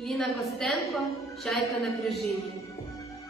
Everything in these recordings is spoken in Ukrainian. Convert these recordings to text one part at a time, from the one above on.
Ліна Костенко, чайка на крижині.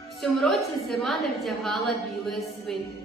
В цьому році зима не вдягала білої свити.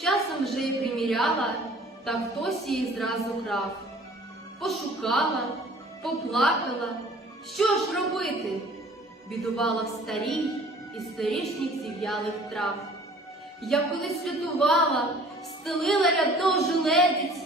Часом вже й приміряла, та хтось її зразу крав. Пошукала, поплакала. Що ж робити? Бідувала в старій і сторічніх зів'ялих трав. Я колись лютувала, стелила рядно жиледець,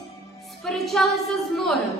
сперечалася з морем,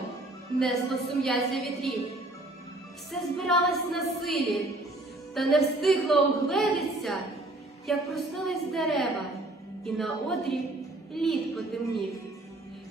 несла сум'яття вітрів. Все збиралась на силі, та не встигла огледиться, як проснулись дерева, і на одрі лід потемнів.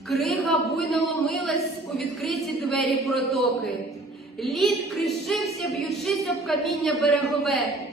Крига буйно ломилась у відкриті двері протоки. Лід кришився, б'ючись об каміння берегове.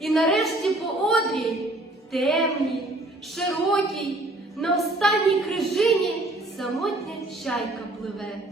І нарешті по одрі темній, широкій, на останній крижині самотня чайка пливе.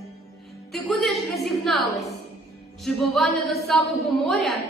Ти куди ж розігналась? Чи бува не до самого моря?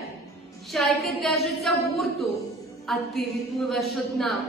Чайки держаться гурту, а ти відпливеш одна.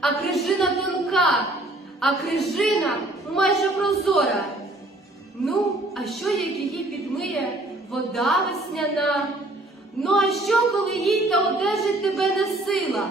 А крижина тонка, а крижина майже прозора. Ну, а що, як її підмиє вода весняна? Ну, а що, коли їй та одержить тебе не сила?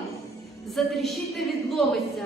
Затріщить та відломиться,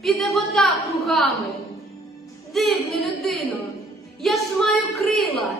піде вода кругами. Дивну людину, я ж маю крила,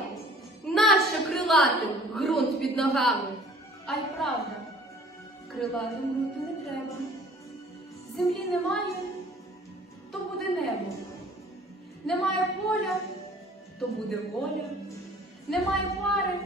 крилатим ґрунт під ногами? А й правда, крилатим бути не треба. Землі немає, то буде небо. Немає поля, то буде воля. Немає пари,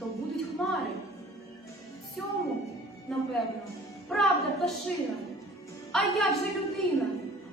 то будуть хмари. Цьому, напевно, правда пташина. А як же людина?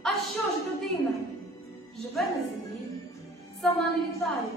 А що ж людина? Живе на землі, сама не літає,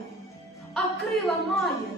а крила має,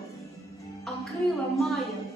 а крила має.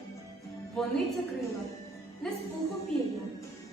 Вони ці крила не з пуху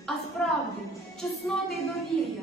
а справді чесноти й довір'я.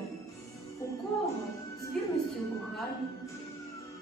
У кого з вірністю у коханні,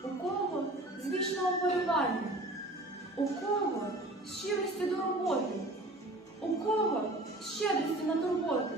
у кого з вічного полювання, у кого з щирості до роботи, у кого з щедрості на турботи,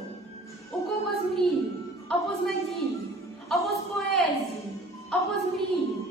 у кого з мрії, або з надії, або з поезії, або з мрії.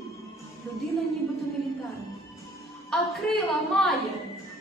Має,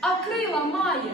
а крила має.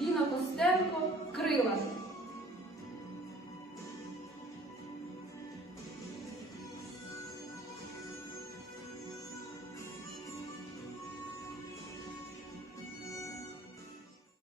Ліна Костенко крила.